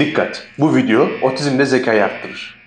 Dikkat! Bu video otizmde zekayı arttırır.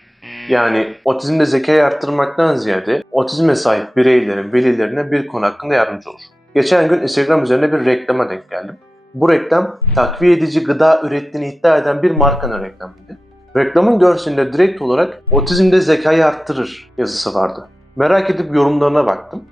Yani otizmde zekayı arttırmaktan ziyade otizme sahip bireylerin velilerine bir konu hakkında yardımcı olur. Geçen gün Instagram üzerine bir reklama denk geldim. Bu reklam takviye edici gıda ürettiğini iddia eden bir markanın reklamıydı. Reklamın görselinde direkt olarak otizmde zekayı arttırır yazısı vardı. Merak edip yorumlarına baktım.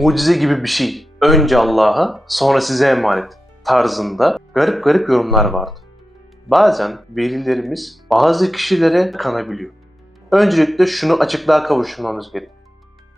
Mucize gibi bir şey. Önce Allah'a sonra size emanet tarzında garip garip yorumlar vardı. Bazen velilerimiz bazı kişilere kanabiliyor. Öncelikle şunu açıklığa kavuşturmamız gerek.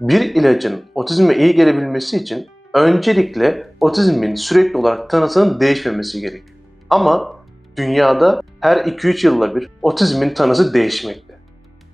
Bir ilacın otizme iyi gelebilmesi için öncelikle otizmin sürekli olarak tanısının değişmemesi gerekiyor. Ama dünyada her 2-3 yılda bir otizmin tanısı değişmekte.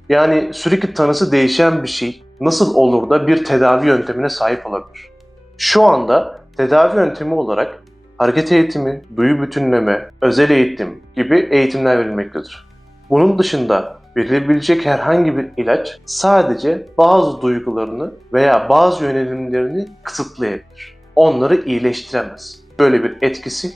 Yani sürekli tanısı değişen bir şey nasıl olur da bir tedavi yöntemine sahip olabilir? Şu anda tedavi yöntemi olarak hareket eğitimi, duyu bütünleme, özel eğitim gibi eğitimler verilmektedir. Bunun dışında verilebilecek herhangi bir ilaç sadece bazı duygularını veya bazı yönelimlerini kısıtlayabilir. Onları iyileştiremez. Böyle bir etkisi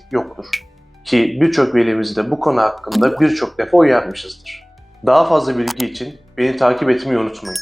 yoktur. Ki birçok velimizi de bu konu hakkında birçok defa uyarmışızdır. Daha fazla bilgi için beni takip etmeyi unutmayın.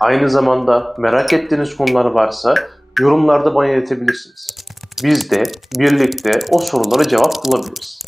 Aynı zamanda merak ettiğiniz konular varsa yorumlarda bana iletebilirsiniz. Biz de birlikte o sorulara cevap bulabiliriz.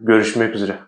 Görüşmek üzere.